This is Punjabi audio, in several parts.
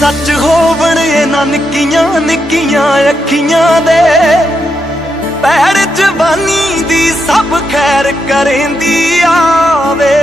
ਸੱਚ ਹੋਵਣ ਇਹਨਾਂ ਨਿੱਕੀਆਂ ਨਿੱਕੀਆਂ ਅੱਖੀਆਂ ਦੇ। ਪੈਰ ਜਵਾਨੀ ਦੀ ਸਭ ਖੈਰ ਕਰੇਂਦੀ ਆਵੇ।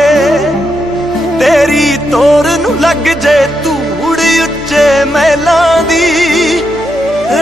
ਤੇਰੀ ਤੋਰ ਨੂੰ ਲੱਗ ਜੇ ਧੂੜ ਉੱਚੇ ਮਹਿਲਾਂ ਦੀ।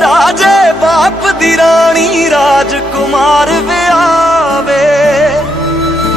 ਰਾਜੇ ਬਾਪ ਦੀ ਰਾਣੀ ਰਾਜਕੁਮਾਰ ਵਿਆਵੇ।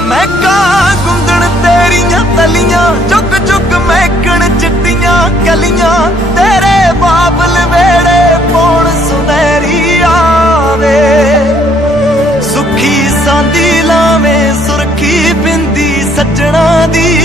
ਮੈਂ ਕਾਂ ਗੁੰਦਣ ਤੇਰੀਆਂ ਤਲੀਆਂ, ਚੁੱਕ ਚੁੱਕ ਮਹਿਕਣ ਚਿੱਟੀਆਂ ਕਲੀਆਂ। ਸੱਜਣਾ ਦੀ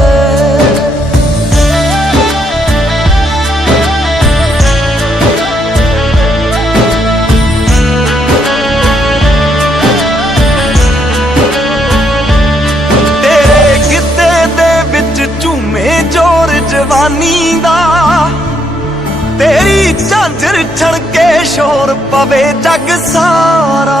ਝਾਂਜਰ ਛਣਕੇ ਸ਼ੋਰ ਪਵੇ ਜੱਗ ਸਾਰਾ।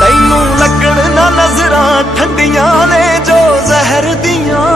ਤੈਨੂੰ ਲੱਗਣ ਨਾ ਨਜ਼ਰਾਂ ਠੰਡੀਆਂ ਨੇ ਜੋ ਜ਼ਹਿਰ ਦੀਆਂ।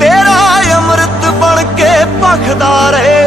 ਤੇਰਾ ਅੰਮ੍ਰਿਤ ਬਣ ਕੇ ਭਖਦਾ ਰਹੇ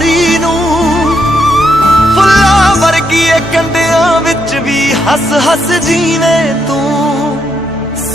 ਸਿਰਜਣ ਨੂੰ। ਫੁੱਲਾਂ ਵਰਗੀ ਏ ਕੰਡਿਆਂ ਵਿੱਚ ਵੀ ਹੱਸ ਹੱਸ ਜੀਵੇਂ ਤੂੰ।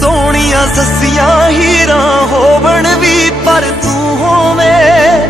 ਸੋਹਣੀਆਂ ਸੱਸੀਆਂ ਹੀਰਾਂ ਹੋਵਣ ਵੀ ਪਰ ਤੂੰ ਹੋਵੇਂ।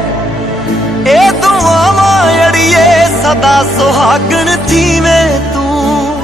ਇਹ ਦੁਆਵਾਂ ਅੜੀਏ ਸਦਾ ਸੁਹਾਗਣ ਜੀਵੇਂ ਤੂੰ।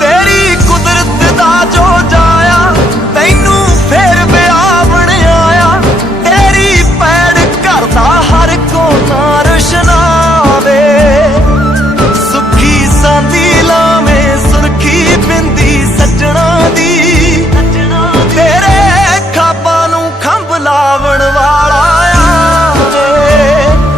ਤੇਰੀ ਕੁਦਰਤ ਦਾ ਜੋ ਜਾਇਆ